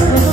Yes.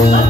Thank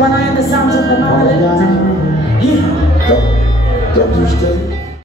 When I am the sound of the violin, Yeah.